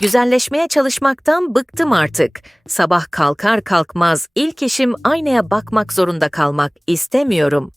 Güzelleşmeye çalışmaktan bıktım artık. Sabah kalkar kalkmaz ilk işim aynaya bakmak zorunda kalmak istemiyorum.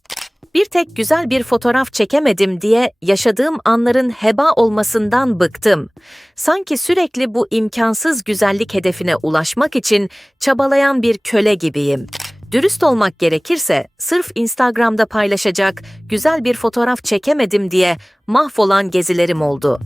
Bir tek güzel bir fotoğraf çekemedim diye yaşadığım anların heba olmasından bıktım. Sanki sürekli bu imkansız güzellik hedefine ulaşmak için çabalayan bir köle gibiyim. Dürüst olmak gerekirse sırf Instagram'da paylaşacak güzel bir fotoğraf çekemedim diye mahvolan gezilerim oldu.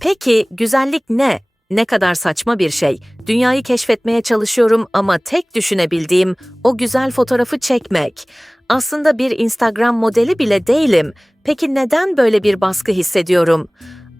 Peki güzellik ne? Ne kadar saçma bir şey. Dünyayı keşfetmeye çalışıyorum ama tek düşünebildiğim o güzel fotoğrafı çekmek. Aslında bir Instagram modeli bile değilim. Peki neden böyle bir baskı hissediyorum?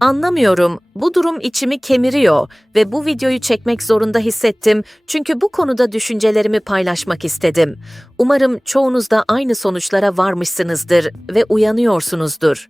Anlamıyorum. Bu durum içimi kemiriyor ve bu videoyu çekmek zorunda hissettim çünkü bu konuda düşüncelerimi paylaşmak istedim. Umarım çoğunuz da aynı sonuçlara varmışsınızdır ve uyanıyorsunuzdur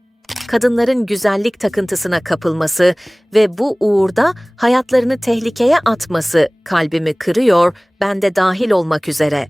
kadınların güzellik takıntısına kapılması ve bu uğurda hayatlarını tehlikeye atması kalbimi kırıyor, ben de dahil olmak üzere.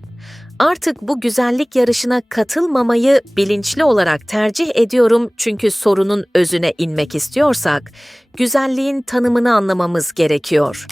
Artık bu güzellik yarışına katılmamayı bilinçli olarak tercih ediyorum çünkü sorunun özüne inmek istiyorsak, güzelliğin tanımını anlamamız gerekiyor.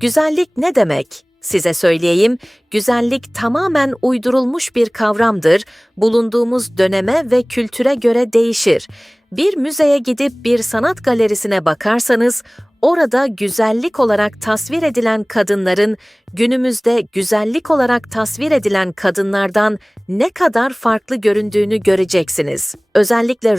Güzellik ne demek? Size söyleyeyim, güzellik tamamen uydurulmuş bir kavramdır, bulunduğumuz döneme ve kültüre göre değişir. Bir müzeye gidip bir sanat galerisine bakarsanız, orada güzellik olarak tasvir edilen kadınların günümüzde güzellik olarak tasvir edilen kadınlardan ne kadar farklı göründüğünü göreceksiniz. Özellikle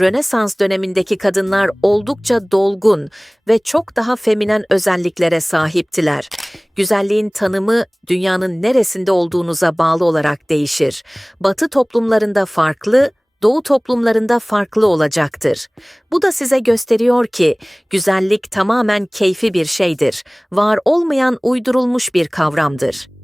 Rönesans dönemindeki kadınlar oldukça dolgun ve çok daha feminen özelliklere sahiptiler. Güzelliğin tanımı dünyanın neresinde olduğunuza bağlı olarak değişir. Batı toplumlarında farklı, Doğu toplumlarında farklı olacaktır. Bu da size gösteriyor ki güzellik tamamen keyfi bir şeydir, var olmayan uydurulmuş bir kavramdır.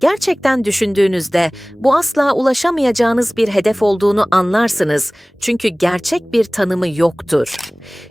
Gerçekten düşündüğünüzde bu asla ulaşamayacağınız bir hedef olduğunu anlarsınız çünkü gerçek bir tanımı yoktur.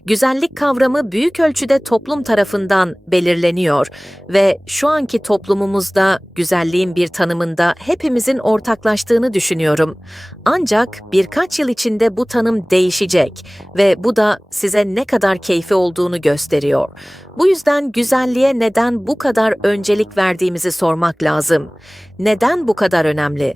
Güzellik kavramı büyük ölçüde toplum tarafından belirleniyor ve şu anki toplumumuzda güzelliğin bir tanımında hepimizin ortaklaştığını düşünüyorum. Ancak birkaç yıl içinde bu tanım değişecek ve bu da size ne kadar keyfi olduğunu gösteriyor. Bu yüzden güzelliğe neden bu kadar öncelik verdiğimizi sormak lazım. Neden bu kadar önemli?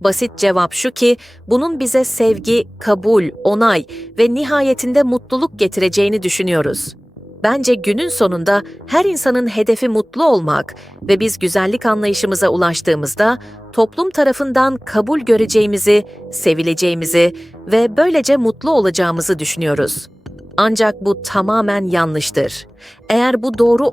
Basit cevap şu ki bunun bize sevgi, kabul, onay ve nihayetinde mutluluk getireceğini düşünüyoruz. Bence günün sonunda her insanın hedefi mutlu olmak ve biz güzellik anlayışımıza ulaştığımızda toplum tarafından kabul göreceğimizi, sevileceğimizi ve böylece mutlu olacağımızı düşünüyoruz. Ancak bu tamamen yanlıştır. Eğer bu doğru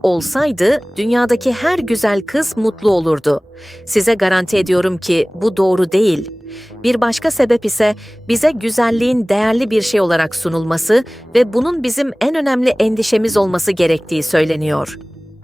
olsaydı dünyadaki her güzel kız mutlu olurdu. Size garanti ediyorum ki bu doğru değil. Bir başka sebep ise bize güzelliğin değerli bir şey olarak sunulması ve bunun bizim en önemli endişemiz olması gerektiği söyleniyor.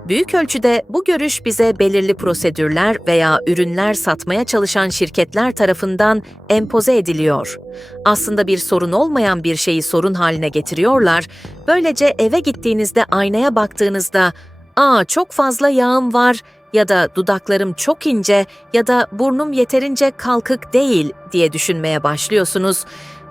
Büyük ölçüde bu görüş bize belirli prosedürler veya ürünler satmaya çalışan şirketler tarafından empoze ediliyor. Aslında bir sorun olmayan bir şeyi sorun haline getiriyorlar. Böylece eve gittiğinizde aynaya baktığınızda "Aa çok fazla yağım var." ya da dudaklarım çok ince ya da burnum yeterince kalkık değil diye düşünmeye başlıyorsunuz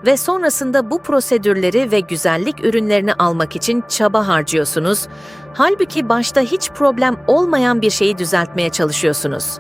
ve sonrasında bu prosedürleri ve güzellik ürünlerini almak için çaba harcıyorsunuz. Halbuki başta hiç problem olmayan bir şeyi düzeltmeye çalışıyorsunuz.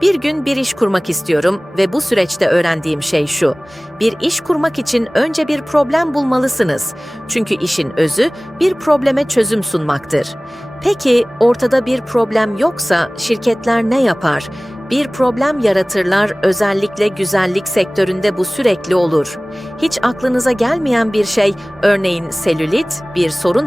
Bir gün bir iş kurmak istiyorum ve bu süreçte öğrendiğim şey şu. Bir iş kurmak için önce bir problem bulmalısınız. Çünkü işin özü bir probleme çözüm sunmaktır. Peki ortada bir problem yoksa şirketler ne yapar? Bir problem yaratırlar, özellikle güzellik sektöründe bu sürekli olur. Hiç aklınıza gelmeyen bir şey, örneğin selülit, bir sorun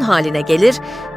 haline gelir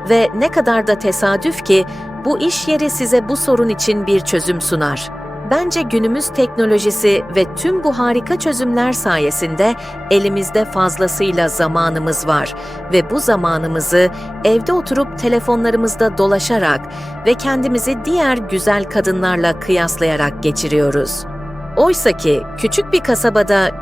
ve ne kadar da tesadüf ki bu iş yeri size bu sorun için bir çözüm sunar. Bence günümüz teknolojisi ve tüm bu harika çözümler sayesinde elimizde fazlasıyla zamanımız var ve bu zamanımızı evde oturup telefonlarımızda dolaşarak ve kendimizi diğer güzel kadınlarla kıyaslayarak geçiriyoruz. Oysa ki küçük bir kasabada,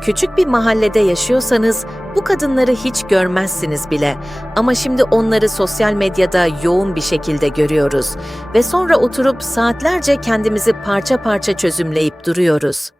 küçük bir mahallede yaşıyorsanız bu kadınları hiç görmezsiniz bile. Ama şimdi onları sosyal medyada yoğun bir şekilde görüyoruz ve sonra oturup saatlerce kendimizi parça parça çözümleyip duruyoruz.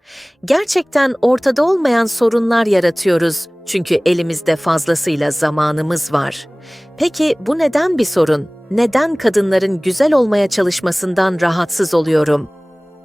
Gerçekten ortada olmayan sorunlar yaratıyoruz çünkü elimizde fazlasıyla zamanımız var. Peki bu neden bir sorun? neden kadınların güzel olmaya çalışmasından rahatsız oluyorum.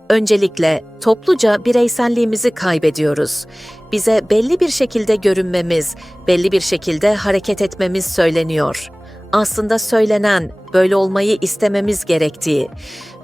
Öncelikle topluca bireyselliğimizi kaybediyoruz. Bize belli bir şekilde görünmemiz, belli bir şekilde hareket etmemiz söyleniyor. Aslında söylenen böyle olmayı istememiz gerektiği.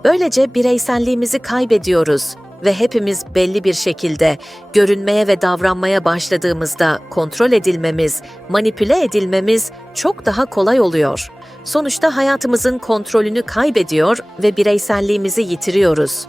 Böylece bireyselliğimizi kaybediyoruz ve hepimiz belli bir şekilde görünmeye ve davranmaya başladığımızda kontrol edilmemiz, manipüle edilmemiz çok daha kolay oluyor. Sonuçta hayatımızın kontrolünü kaybediyor ve bireyselliğimizi yitiriyoruz.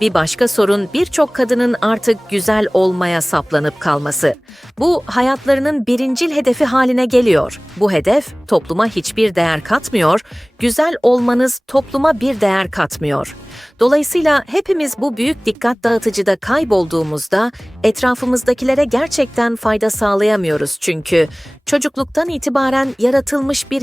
Bir başka sorun birçok kadının artık güzel olmaya saplanıp kalması. Bu hayatlarının birincil hedefi haline geliyor. Bu hedef topluma hiçbir değer katmıyor, güzel olmanız topluma bir değer katmıyor. Dolayısıyla hepimiz bu büyük dikkat dağıtıcıda kaybolduğumuzda etrafımızdakilere gerçekten fayda sağlayamıyoruz çünkü çocukluktan itibaren yaratılmış bir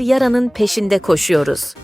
yaranın peşinde koşuyoruz.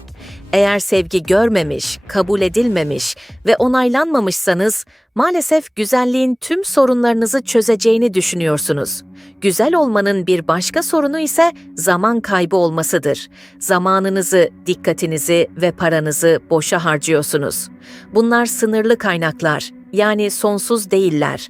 Eğer sevgi görmemiş, kabul edilmemiş ve onaylanmamışsanız maalesef güzelliğin tüm sorunlarınızı çözeceğini düşünüyorsunuz. Güzel olmanın bir başka sorunu ise zaman kaybı olmasıdır. Zamanınızı, dikkatinizi ve paranızı boşa harcıyorsunuz. Bunlar sınırlı kaynaklar, yani sonsuz değiller.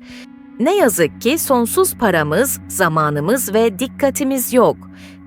Ne yazık ki sonsuz paramız, zamanımız ve dikkatimiz yok.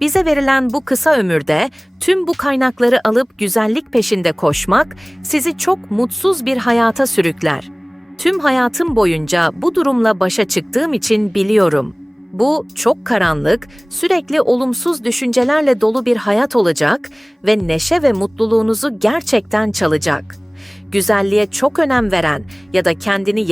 Bize verilen bu kısa ömürde tüm bu kaynakları alıp güzellik peşinde koşmak sizi çok mutsuz bir hayata sürükler. Tüm hayatım boyunca bu durumla başa çıktığım için biliyorum. Bu çok karanlık, sürekli olumsuz düşüncelerle dolu bir hayat olacak ve neşe ve mutluluğunuzu gerçekten çalacak güzelliğe çok önem veren ya da kendini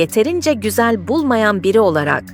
yeterince güzel bulmayan biri olarak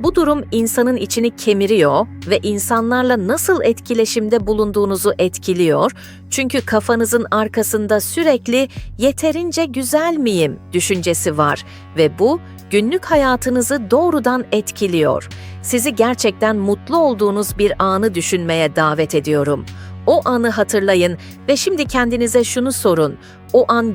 bu durum insanın içini kemiriyor ve insanlarla nasıl etkileşimde bulunduğunuzu etkiliyor. Çünkü kafanızın arkasında sürekli yeterince güzel miyim düşüncesi var ve bu günlük hayatınızı doğrudan etkiliyor. Sizi gerçekten mutlu olduğunuz bir anı düşünmeye davet ediyorum. O anı hatırlayın ve şimdi kendinize şunu sorun. O an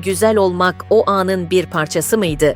güzel olmak o anın bir parçası mıydı?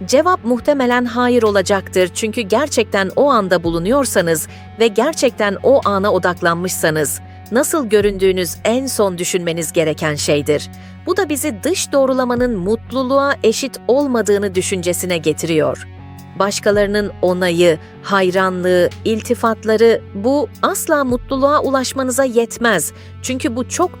Cevap muhtemelen hayır olacaktır çünkü gerçekten o anda bulunuyorsanız ve gerçekten o ana odaklanmışsanız nasıl göründüğünüz en son düşünmeniz gereken şeydir. Bu da bizi dış doğrulamanın mutluluğa eşit olmadığını düşüncesine getiriyor. Başkalarının onayı, hayranlığı, iltifatları bu asla mutluluğa ulaşmanıza yetmez. Çünkü bu çok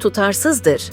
tutarsızdır.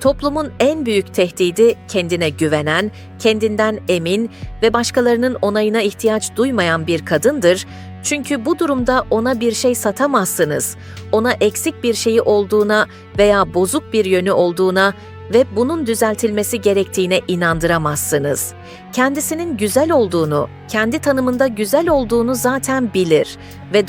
Toplumun en büyük tehdidi kendine güvenen, kendinden emin ve başkalarının onayına ihtiyaç duymayan bir kadındır. Çünkü bu durumda ona bir şey satamazsınız. Ona eksik bir şeyi olduğuna veya bozuk bir yönü olduğuna ve bunun düzeltilmesi gerektiğine inandıramazsınız. Kendisinin güzel olduğunu, kendi tanımında güzel olduğunu zaten bilir ve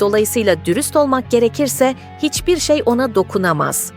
dolayısıyla dürüst olmak gerekirse hiçbir şey ona dokunamaz.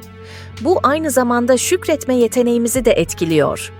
Bu aynı zamanda şükretme yeteneğimizi de etkiliyor.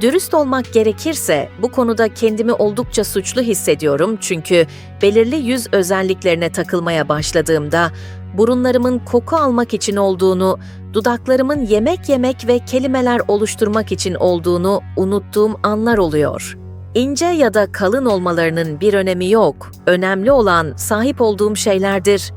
Dürüst olmak gerekirse bu konuda kendimi oldukça suçlu hissediyorum çünkü belirli yüz özelliklerine takılmaya başladığımda burunlarımın koku almak için olduğunu, dudaklarımın yemek yemek ve kelimeler oluşturmak için olduğunu unuttuğum anlar oluyor. İnce ya da kalın olmalarının bir önemi yok. Önemli olan sahip olduğum şeylerdir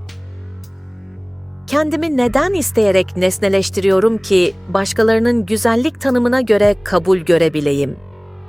Kendimi neden isteyerek nesneleştiriyorum ki başkalarının güzellik tanımına göre kabul görebileyim?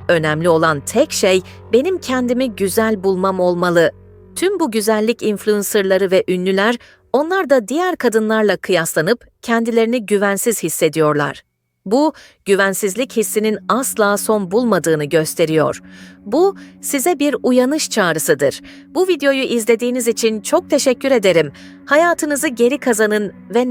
Önemli olan tek şey benim kendimi güzel bulmam olmalı. Tüm bu güzellik influencerları ve ünlüler onlar da diğer kadınlarla kıyaslanıp kendilerini güvensiz hissediyorlar. Bu, güvensizlik hissinin asla son bulmadığını gösteriyor. Bu, size bir uyanış çağrısıdır. Bu videoyu izlediğiniz için çok teşekkür ederim. Hayatınızı geri kazanın ve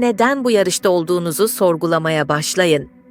neden bu yarışta olduğunuzu sorgulamaya başlayın.